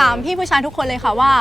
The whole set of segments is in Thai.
ถามพี่ผู้ชายทุกคนเลยค่ะว่า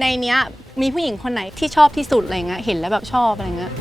ในเนี้ยมีผู้หญิงคนไหนที่ชอบที่สุดอะไรเงี้ยเห็นแล้วแบบชอบอะไรเงี้ย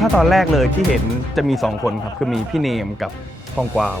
ถ้าตอนแรกเลยที่เห็นจะมี 2 คนครับ คือมีพี่เนมกับทองกวาว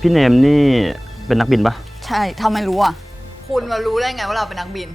พี่เนมนี่เป็นนักบินปะใช่ทำไมรู้อะ คุณมารู้ได้ไงว่าเราเป็นนักบิน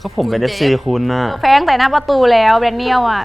ก็ผมเป็นคุเอณฟเจซีฟคุณน่ะ แฟงแต่หน้าประตูแล้วแดเนียลอะ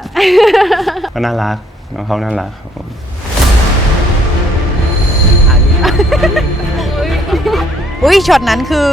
ก็น่ารักน้องเขาน่ารักครับผม อุ้ยช็อตนั้นคือ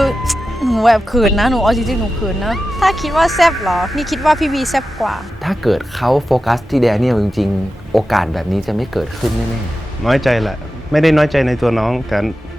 หนูแบบเขินนะหนูเอาจริงๆหนูเขินนะถ้าคิดว่าแซบเหรอ นี่คิดว่าพี่วีแซบกว่า ถ้าเกิดเขาโฟกัสที่แดเนียลจริง ๆ โอกาสแบบนี้จะไม่เกิดขึ้นแน่น้อยใจแหละ ไม่ได้น้อยใจในตัวน้อง แต่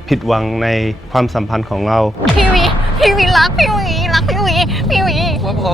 ผิดหวังในความสัมพันธ์ของเรา พี่วี พี่วีรักพี่วีรักพี่วีพี่วีๆว่าพอ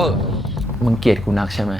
มึงเกลียดกูนักใช่ไหม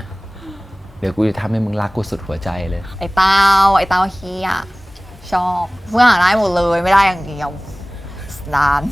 เดี๋ยวกูจะทำให้มึงรักกูสุดหัวใจเลย ไอ้เต้าไอ้เต้าเฮียชอบเพื่อนหาได้หมดเลยไม่ได้อย่างเดียว ดาน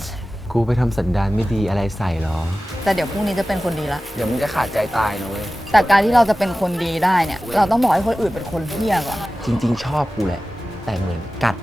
กูไปทำสันดานไม่ดีอะไรใส่หรอ แต่เดี๋ยวพรุ่งนี้จะเป็นคนดีละ เดี๋ยวมึงจะขาดใจตายนะเว้ย แต่การที่เราจะเป็นคนดีได้เนี่ย เราต้องบอกให้คนอื่นเป็นคนเฮี้ยก่อน จริง ๆ ชอบกูแหละ แต่เหมือนกัด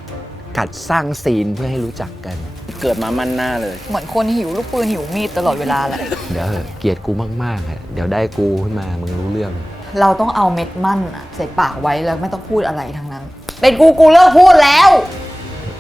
กัดสร้างซีนเพื่อให้รู้จักกัน เกิดมามั่นหน้าเลย เหมือนคนหิวลูกปืนหิวมีดตลอดเวลาแหละ เดี๋ยวเหอะเกลียดกูมากๆอะเดี๋ยวได้กูขึ้นมามึงรู้เรื่อง เราต้องเอาเม็ดมั่นอะใส่ปากไว้แล้วไม่ต้องพูดอะไรทั้งนั้น เป็นกูกูเลิกพูดแล้ว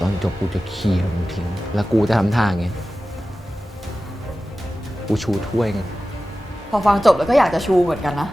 ตอนจบกูจะเคลียร์มึงทิ้ง แล้วกูจะทำท่าอย่างเงี้ยกูชูถ้วยไงพอฟังจบแล้วก็อยากจะชูเหมือนกันนะ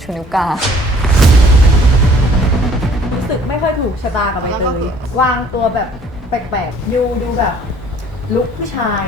ชูนิ้วกลางรู้สึกไม่ค่อยถูกชะตากับใบเตยวางตัวแบบแปลกๆดูดูแบบ ลุกผู้ชาย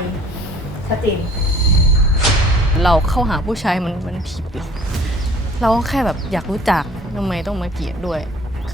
ชัดเจนเราเข้าหาผู้ชายมันมันผิดหรอเราก็แค่แบบอยากรู้จักทำไมต้องมาเกลียดด้วย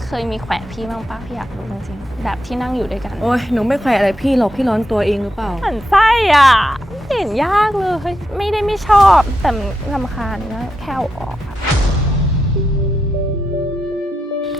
เคยมีแขวะพี่บ้างปะพี่อยากรู้จริงๆแบบที่นั่งอยู่ด้วยกันโอ้ยหนูไม่แขวะอะไรพี่หรอกพี่ร้อนตัวเองหรือเปล่า หันไส้อะไม่เห็นยากเลย ไม่ได้ไม่ชอบ แต่มันลำคาญก็แค่เอาออกอะ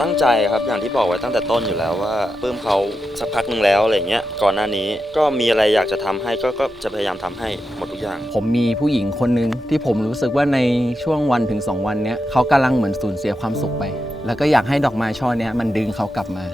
ตั้งใจครับอย่างที่บอกไว้ตั้งแต่ต้นอยู่แล้วว่าปลื้มเขาสักพักหนึ่งแล้วอะไรเงี้ยก่อนหน้านี้ก็มีอะไรอยากจะทำให้ก็ก็จะพยายามทำให้หมดทุกอย่าง ผมมีผู้หญิงคนหนึ่งที่ผมรู้สึกว่าในช่วงวันถึง 2 วันเนี้ยเขากำลังเหมือนสูญเสียความสุขไป แล้วก็อยากให้ดอกไม้ช่อเนี้ยมันดึงเขากลับมา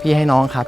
พี่ให้น้องครับ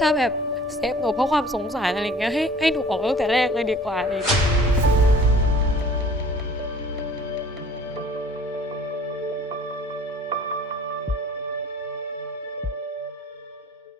ถ้าแบบเซฟหนูเพราะความสงสารอะไรเงี้ยให้ให้หนูออกตั้งแต่แรกเลยดีกว่าอะไรเลย